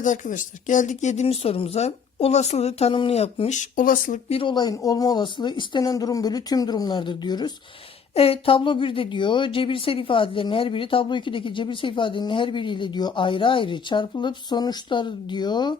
Evet arkadaşlar geldik 7. sorumuza. Olasılığı tanımını yapmış. Olasılık bir olayın olma olasılığı istenen durum bölü tüm durumlardır diyoruz. Evet tablo 1'de diyor cebirsel ifadelerin her biri tablo 2'deki cebirsel ifadenin her biriyle diyor ayrı ayrı çarpılıp sonuçlar diyor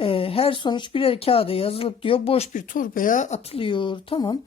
e, her sonuç birer kağıda yazılıp diyor boş bir torbaya atılıyor. Tamam.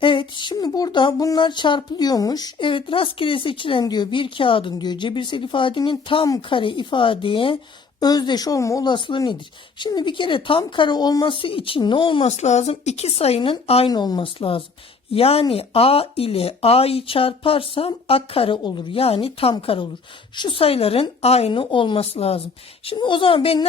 Evet şimdi burada bunlar çarpılıyormuş. Evet rastgele seçilen diyor bir kağıdın diyor cebirsel ifadenin tam kare ifadeye özdeş olma olasılığı nedir? Şimdi bir kere tam kare olması için ne olması lazım? İki sayının aynı olması lazım. Yani a ile a'yı çarparsam a kare olur. Yani tam kare olur. Şu sayıların aynı olması lazım. Şimdi o zaman ben ne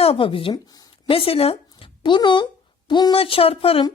yapabilirim? Mesela bunu bununla çarparım.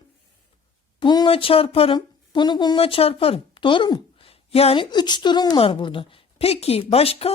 Bununla çarparım. Bunu bununla çarparım. Doğru mu? Yani 3 durum var burada. Peki başka?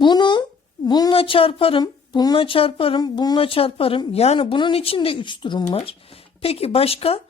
Bunu bununla çarparım. Bununla çarparım. Bununla çarparım. Yani bunun içinde 3 durum var. Peki başka?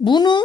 Bunu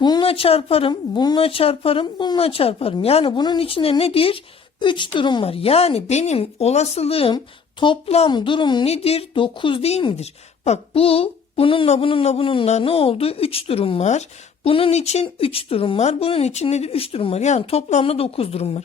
bununla çarparım. Bununla çarparım. Bununla çarparım. Yani bunun içinde nedir? 3 durum var. Yani benim olasılığım toplam durum nedir? 9 değil midir? Bak bu bununla bununla bununla ne oldu? 3 durum var. Bunun için 3 durum var. Bunun için nedir? 3 durum var. Yani toplamda 9 durum var.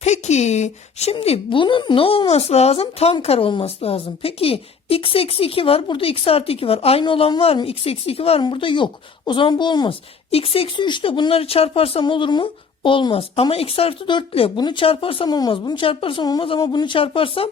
Peki şimdi bunun ne olması lazım? Tam kare olması lazım. Peki x eksi 2 var. Burada x artı 2 var. Aynı olan var mı? x eksi 2 var mı? Burada yok. O zaman bu olmaz. x eksi 3 ile bunları çarparsam olur mu? Olmaz. Ama x artı 4 ile bunu çarparsam olmaz. Bunu çarparsam olmaz ama bunu çarparsam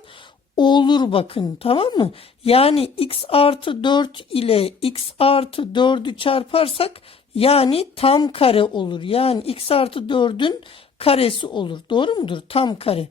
olur bakın tamam mı? Yani x artı 4 ile x artı 4'ü çarparsak yani tam kare olur. Yani x artı 4'ün karesi olur. Doğru mudur? Tam kare.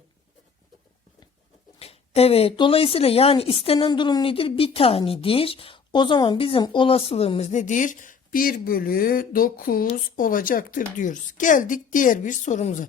Evet. Dolayısıyla yani istenen durum nedir? Bir tanedir. O zaman bizim olasılığımız nedir? 1 bölü 9 olacaktır diyoruz. Geldik diğer bir sorumuza.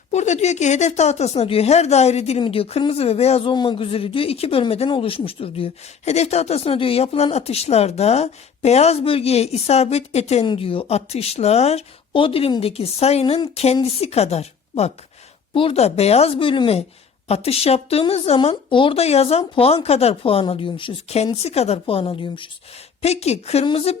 Burada diyor ki hedef tahtasına diyor her daire dilimi diyor kırmızı ve beyaz olmak üzere diyor iki bölmeden oluşmuştur diyor. Hedef tahtasına diyor yapılan atışlarda beyaz bölgeye isabet eten diyor atışlar o dilimdeki sayının kendisi kadar. Bak burada beyaz bölüme atış yaptığımız zaman orada yazan puan kadar puan alıyormuşuz. Kendisi kadar puan alıyormuşuz. Peki kırmızı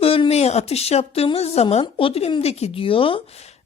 bölmeye atış yaptığımız zaman o dilimdeki diyor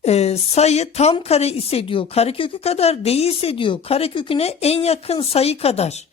e, sayı tam kare ise diyor karekökü kadar değilse diyor kareköküne en yakın sayı kadar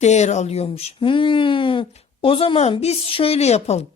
değer alıyormuş. Hmm, o zaman biz şöyle yapalım.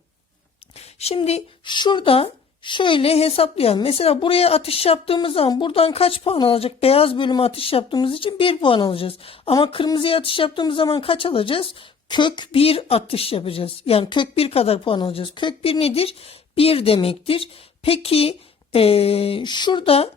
Şimdi şurada şöyle hesaplayalım. Mesela buraya atış yaptığımız zaman buradan kaç puan alacak? Beyaz bölüme atış yaptığımız için 1 puan alacağız. Ama kırmızıya atış yaptığımız zaman kaç alacağız? Kök 1 atış yapacağız. Yani kök 1 kadar puan alacağız. Kök 1 nedir? 1 demektir. Peki ee, şurada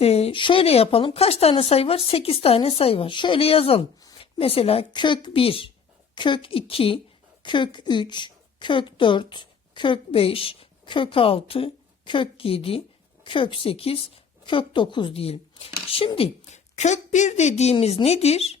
e, şöyle yapalım. Kaç tane sayı var? 8 tane sayı var. Şöyle yazalım. Mesela kök 1, kök 2, kök 3, kök 4, kök 5, kök 6, kök 7, kök 8, kök 9 diyelim. Şimdi kök 1 dediğimiz nedir?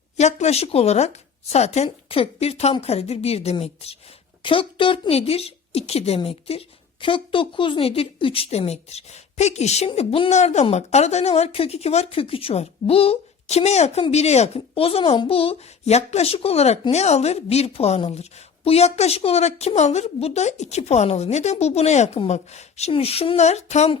Yaklaşık olarak zaten kök 1 tam karedir 1 demektir. Kök 4 nedir? 2 demektir. Kök 9 nedir? 3 demektir. Peki şimdi bunlardan bak. Arada ne var? Kök 2 var, kök 3 var. Bu kime yakın? 1'e yakın. O zaman bu yaklaşık olarak ne alır? 1 puan alır. Bu yaklaşık olarak kim alır? Bu da 2 puan alır. Neden? Bu buna yakın bak. Şimdi şunlar tam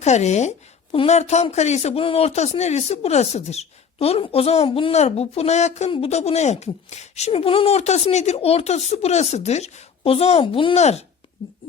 kare. Bunlar tam kare ise bunun ortası neresi? Burasıdır. Doğru mu? O zaman bunlar bu buna yakın, bu da buna yakın. Şimdi bunun ortası nedir? Ortası burasıdır. O zaman bunlar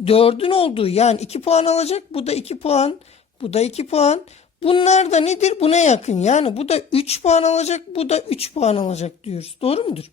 4'ün olduğu yani 2 puan alacak. Bu da 2 puan. Bu da 2 puan. Bunlar da nedir? Buna yakın. Yani bu da 3 puan alacak. Bu da 3 puan alacak diyoruz. Doğru mudur?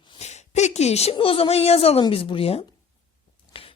Peki şimdi o zaman yazalım biz buraya.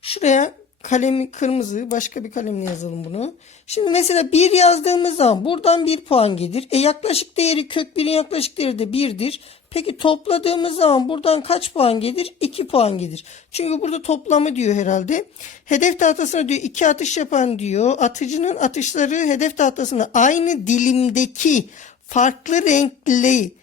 Şuraya kalemi kırmızı başka bir kalemle yazalım bunu. Şimdi mesela 1 yazdığımız zaman buradan 1 puan gelir. E yaklaşık değeri kök 1'in yaklaşık değeri de 1'dir. Peki topladığımız zaman buradan kaç puan gelir? 2 puan gelir. Çünkü burada toplamı diyor herhalde. Hedef tahtasına diyor 2 atış yapan diyor. Atıcının atışları hedef tahtasına aynı dilimdeki farklı renkli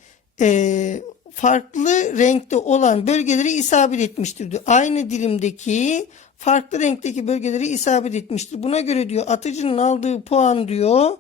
e, farklı renkte olan bölgeleri isabet etmiştir diyor. Aynı dilimdeki farklı renkteki bölgeleri isabet etmiştir. Buna göre diyor atıcının aldığı puan diyor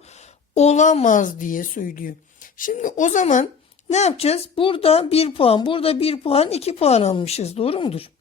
olamaz diye söylüyor. Şimdi o zaman Ne yapacağız? Burada 1 puan, burada 1 puan, 2 puan almışız. Doğru mudur?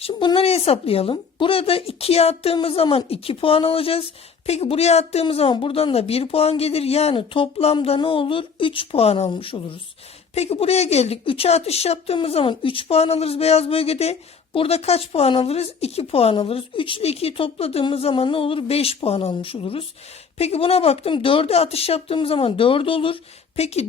Şimdi bunları hesaplayalım. Burada 2'ye attığımız zaman 2 puan alacağız. Peki buraya attığımız zaman buradan da 1 puan gelir. Yani toplamda ne olur? 3 puan almış oluruz. Peki buraya geldik. 3'e atış yaptığımız zaman 3 puan alırız beyaz bölgede. Burada kaç puan alırız? 2 puan alırız. 3 ile 2'yi topladığımız zaman ne olur? 5 puan almış oluruz. Peki buna baktım. 4'e atış yaptığımız zaman 4 olur. Peki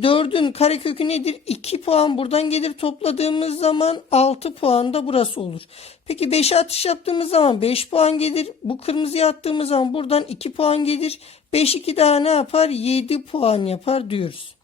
4'ün karekökü nedir? 2 puan buradan gelir. Topladığımız zaman 6 puan da burası olur. Peki 5'e atış yaptığımız zaman 5 puan gelir. Bu kırmızıya attığımız zaman buradan 2 puan gelir. 5 2 daha ne yapar? 7 puan yapar diyoruz.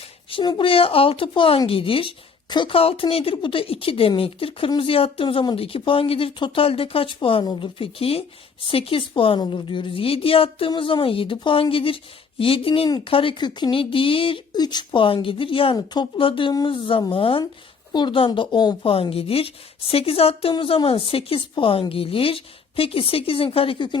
Şimdi buraya 6 puan gelir. Kök 6 nedir? Bu da 2 demektir. Kırmızıya attığım zaman da 2 puan gelir. Totalde kaç puan olur peki? 8 puan olur diyoruz. 7'ye attığımız zaman 7 puan gelir. 7'nin karekökü nedir? 3 puan gelir. Yani topladığımız zaman buradan da 10 puan gelir. 8 attığımız zaman 8 puan gelir. Peki 8'in karekökü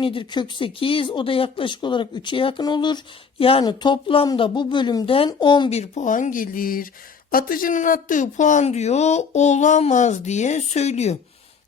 nedir? Kök 8. O da yaklaşık olarak 3'e yakın olur. Yani toplamda bu bölümden 11 puan gelir. Atıcının attığı puan diyor olamaz diye söylüyor.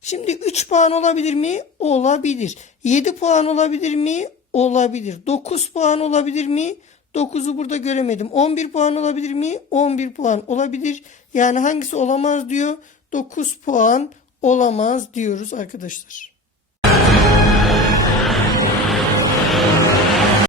Şimdi 3 puan olabilir mi? Olabilir. 7 puan olabilir mi? Olabilir. 9 puan olabilir mi? 9'u burada göremedim. 11 puan olabilir mi? 11 puan olabilir. Yani hangisi olamaz diyor. 9 puan olamaz diyoruz arkadaşlar.